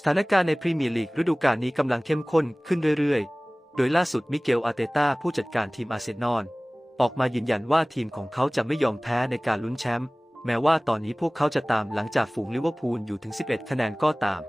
สถานการณ์ในพรีเมียร์ลีกฤดูกาลนี้กำลังเข้มข้นขึ้นเรื่อยๆ โดยล่าสุดมิเกลอาเตต้าผู้จัดการทีมอาร์เซนอลออกมายืนยันว่าทีมของเขาจะไม่ยอมแพ้ในการลุ้นแชมป์แม้ว่าตอนนี้พวกเขาจะตามหลังจากฝูงลิเวอร์พูลอยู่ถึง 11 คะแนนก็ตาม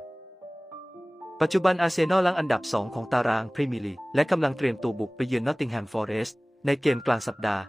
ปัจจุบันอาร์เซนอลลังอันดับ 2 ของตารางพรีเมียร์ลีกและกำลังเตรียมตัวบุกไปเยือนนอตติงแฮมฟอร์เรสต์ในเกมกลางสัปดาห์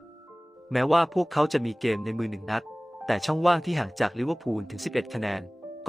แม้ว่าพวกเขาจะมีเกมในมือหนึ่งนัด แต่ช่องว่างที่ห่างจากลิเวอร์พูลถึง 11 คะแนน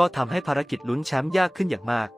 ก็ทำให้ภารกิจลุ้นแชมป์ยากขึ้นอย่างมาก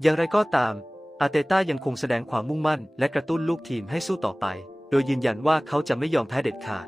อย่างไรก็ตาม อาเตต้ายังคงแสดงความมุ่งมั่น และกระตุ้นลูกทีมให้สู้ต่อไป โดยยืนยันว่าเขาจะไม่ยอมแพ้เด็ดขาด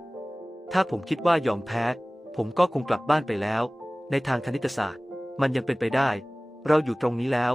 ถ้าผมคิดว่ายอมแพ้ ผมก็คงกลับบ้านไปแล้ว ในทางคณิตศาสตร์ มันยังเป็นไปได้ เราอยู่ตรงนี้แล้ว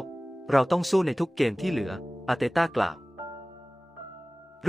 เราต้องสู้ในทุกเกมที่เหลือ อาเตต้ากล่าว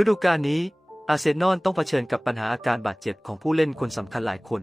ฤดูกาลนี้ อาร์เซนอลต้องเผชิญกับปัญหาอาการบาดเจ็บของผู้เล่นคนสำคัญหลายคน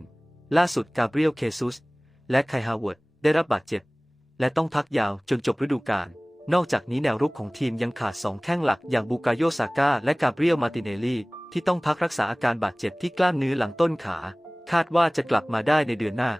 ล่าสุดกาเบรียลเคซุส และไคฮาวเวิร์ดได้รับบาดเจ็บ และต้องพักยาวจนจบฤดูกาล นอกจากนี้แนวรุกของทีมยังขาดสองแข้งหลักอย่างบูกาโยซาก้าและกาเบรียลมาติเนลี่ที่ต้องพักรักษาอาการบาดเจ็บที่กล้ามเนื้อหลังต้นขา คาดว่าจะกลับมาได้ในเดือนหน้า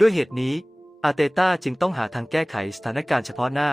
ด้วยเหตุนี้อาเตต้าจึงต้องหาทางแก้ไขสถานการณ์เฉพาะหน้า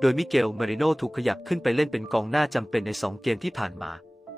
โดยมิเกลเมริโนถูกขยับขึ้นไปเล่นเป็นกองหน้าจำเป็นใน 2 เกมที่ผ่านมา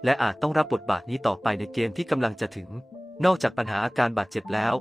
และอาจต้องรับบทบาทนี้ต่อไปในเกมที่กำลังจะถึง นอกจากปัญหาอาการบาดเจ็บแล้ว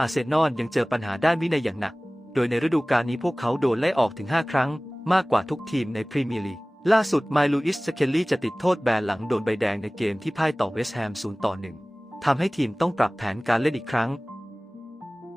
อาร์เซนอลยังเจอปัญหาด้านวินัยอย่างหนัก โดยในฤดูกาลนี้พวกเขาโดนไล่ออกถึง 5 ครั้ง มากกว่าทุกทีมในพรีเมียร์ลีก ล่าสุดไมลูอิสสเคลลี่จะติดโทษแบนหลังโดนใบแดงในเกมที่พ่ายต่อเวสต์แฮม0ต่อ1ทำให้ทีมต้องปรับแผนการเล่นอีกครั้ง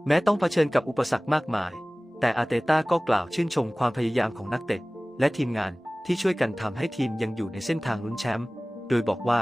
แม้ต้องเผชิญกับอุปสรรคมากมาย แต่อาร์เตต้าก็กล่าวชื่นชมความพยายามของนักเตะและทีมงานที่ช่วยกันทำให้ทีมยังอยู่ในเส้นทางลุ้นแชมป์ โดยบอกว่า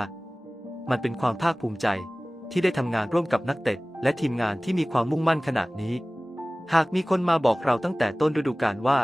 มันเป็นความภาคภูมิใจ ที่ได้ทำงานร่วมกับนักเตะและทีมงานที่มีความมุ่งมั่นขนาดนี้ หากมีคนมาบอกเราตั้งแต่ต้นฤดูกาลว่า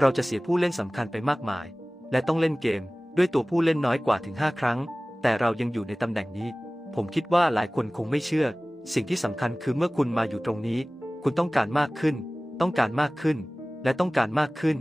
เราจะเสียผู้เล่นสำคัญไปมากมาย และต้องเล่นเกมด้วยตัวผู้เล่นน้อยกว่าถึง 5 ครั้ง แต่เรายังอยู่ในตำแหน่งนี้ ผมคิดว่าหลายคนคงไม่เชื่อ สิ่งที่สำคัญคือเมื่อคุณมาอยู่ตรงนี้ คุณต้องการมากขึ้น ต้องการมากขึ้น และต้องการมากขึ้น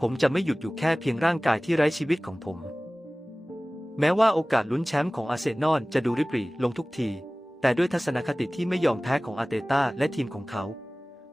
ผมจะไม่หยุดอยู่แค่เพียงร่างกายที่ไร้ชีวิตของผม แม้ว่าโอกาสลุ้นแชมป์ของอาร์เซนอลจะดูริบหรี่ลงทุกที แต่ด้วยทัศนคติที่ไม่ยอมแพ้ของอาร์เตต้าและทีมของเขา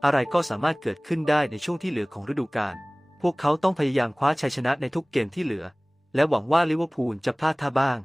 อะไรก็สามารถเกิดขึ้นได้ในช่วงที่เหลือของฤดูกาล พวกเขาต้องพยายามคว้าชัยชนะในทุกเกมที่เหลือ และหวังว่าลิเวอร์พูลจะพลาดท่าบ้าง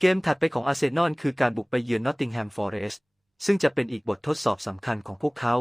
เกมถัดไปของอาร์เซนอลคือการบุกไปเยือนนอตติงแฮมฟอเรสต์ซึ่งจะเป็นอีกบททดสอบสำคัญของพวกเขา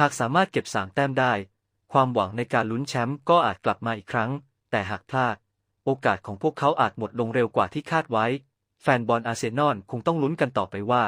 หากสามารถเก็บสามแต้มได้ ความหวังในการลุ้นแชมป์ก็อาจกลับมาอีกครั้ง แต่หากพลาด โอกาสของพวกเขาอาจหมดลงเร็วกว่าที่คาดไว้ แฟนบอลอาร์เซนอลคงต้องลุ้นกันต่อไปว่า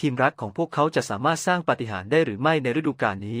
ทีมรักของพวกเขาจะสามารถสร้างปาฏิหาริย์ได้หรือไม่ในฤดูกาลนี้